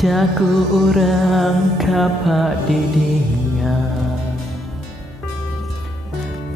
Jaku orang kapak didinga.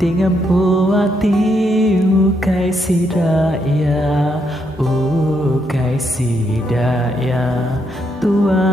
Dengan puati ukai sidaya Ukai sidaya Tua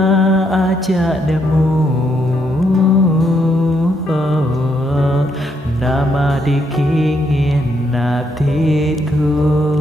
ajak nemu. Oh, Nama dikingin nati tuh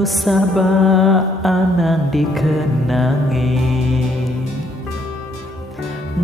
Penuh sabar anang dikenangi.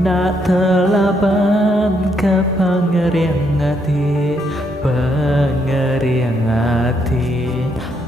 Nak telaban ke pengeriang hati Pengeriang hati.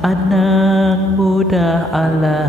Anang muda Allah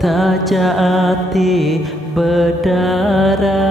Tajak hati berdarah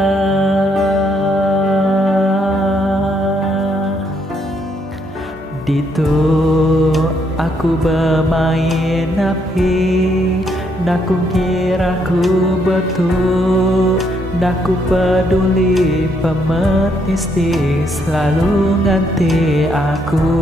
Dito aku bermain api Naku kira ku betul. Naku peduli pemetisti Selalu nganti aku.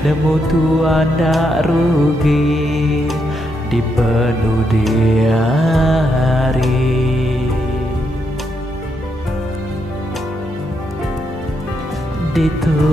Nemu Tuhan tak rugi Di penuh dia hari. Dito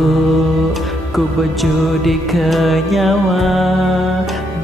ku berjudi ke nyawa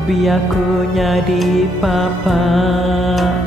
Biar ku jadi papa.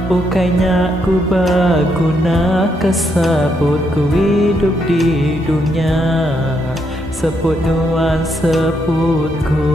Bukannya ku berguna Kesebut ku hidup di dunia. Sebut nuan sebutku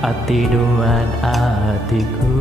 Hati nuan hatiku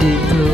Dito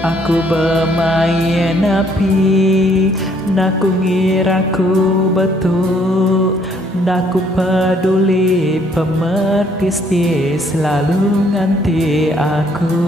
aku bermain api Naku ngira ku betul Naku peduli pemertisti Selalu nganti aku.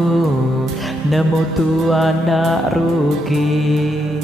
Nemu Tuhan tak rugi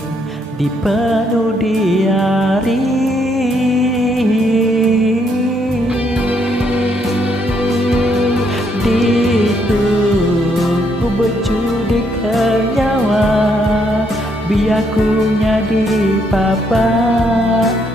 Di penuh diari Biar ku jadi papa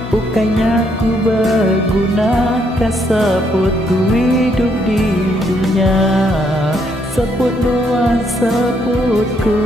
Bukannya ku berguna Kesebut ku hidup di dunia. Sebut nuan sebutku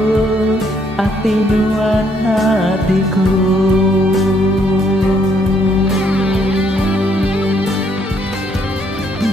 Hati nuan hatiku.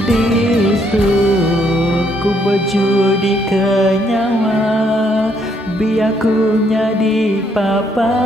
Ditu ku berjudi ke ku jadi papa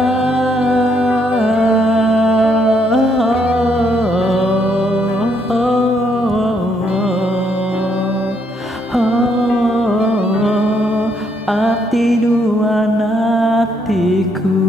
Hati dua hatiku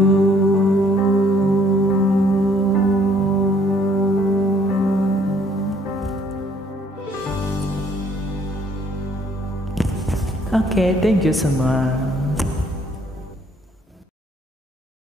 Oke, thank you semua.